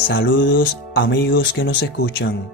Saludos amigos que nos escuchan.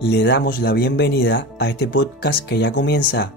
Le damos la bienvenida a este podcast que ya comienza.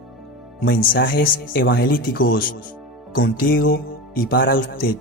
Mensajes evangelísticos contigo y para usted.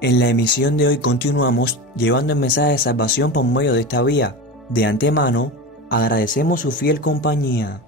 En la emisión de hoy continuamos llevando el mensaje de salvación por medio de esta vía. De antemano, agradecemos su fiel compañía.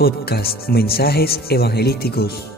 Podcast Mensajes Evangelísticos,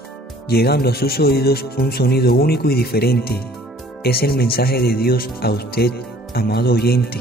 llegando a sus oídos un sonido único y diferente. Es el mensaje de Dios a usted, amado oyente.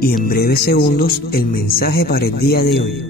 Y en breves segundos el mensaje para el día de hoy.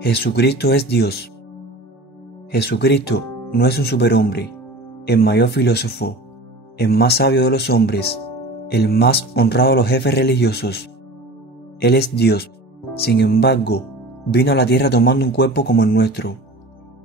Jesucristo es Dios. Jesucristo no es un superhombre, el mayor filósofo, el más sabio de los hombres, el más honrado de los jefes religiosos. Él es Dios, sin embargo, vino a la tierra tomando un cuerpo como el nuestro.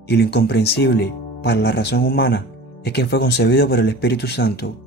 Y lo incomprensible para la razón humana es que fue concebido por el Espíritu Santo.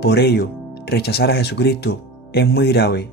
Por ello, rechazar a Jesucristo es muy grave,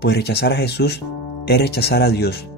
pues rechazar a Jesús es rechazar a Dios.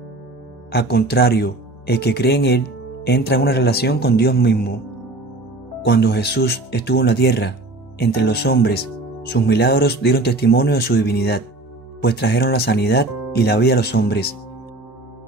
Al contrario, el que cree en Él entra en una relación con Dios mismo. Cuando Jesús estuvo en la tierra, entre los hombres, sus milagros dieron testimonio de su divinidad, pues trajeron la sanidad y la vida a los hombres.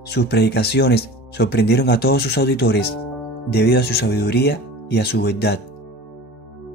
Sus predicaciones sorprendieron a todos sus auditores debido a su sabiduría y a su verdad.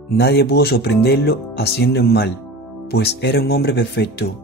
Nadie pudo sorprenderlo haciendo mal, pues era un hombre perfecto.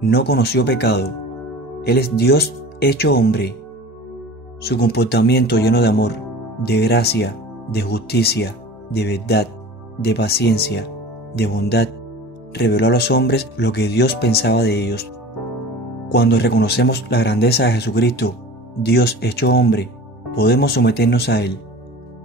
No conoció pecado. Él es Dios hecho hombre. Su comportamiento lleno de amor, de gracia, de justicia, de verdad, de paciencia, de bondad, reveló a los hombres lo que Dios pensaba de ellos. Cuando reconocemos la grandeza de Jesucristo, Dios hecho hombre, podemos someternos a Él.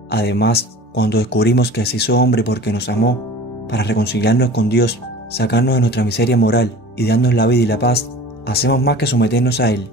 Además, cuando descubrimos que se hizo hombre porque nos amó, para reconciliarnos con Dios, sacarnos de nuestra miseria moral y darnos la vida y la paz, hacemos más que someternos a Él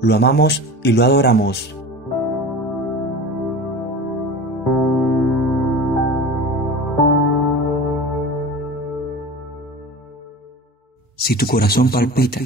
lo amamos y lo adoramos. Si tu corazón palpita,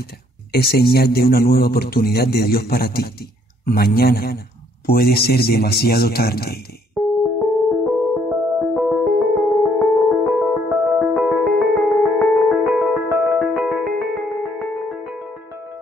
es señal de una nueva oportunidad de Dios para ti. Mañana puede ser demasiado tarde.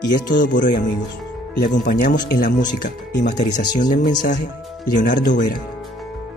Y es todo por hoy amigos. Le acompañamos en la música y masterización del mensaje Leonardo Vera,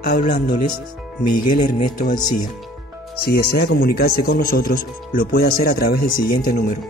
hablándoles Miguel Ernesto García. Si desea comunicarse con nosotros, lo puede hacer a través del siguiente número,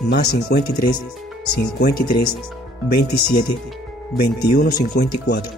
más 53 53 27 21 54.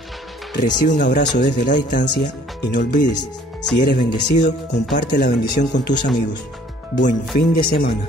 Recibe un abrazo desde la distancia y no olvides, si eres bendecido, comparte la bendición con tus amigos. Buen fin de semana.